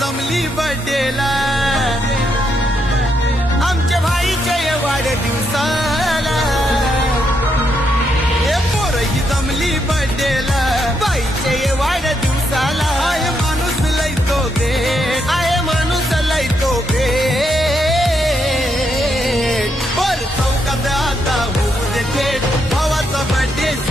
जमली बड्डेला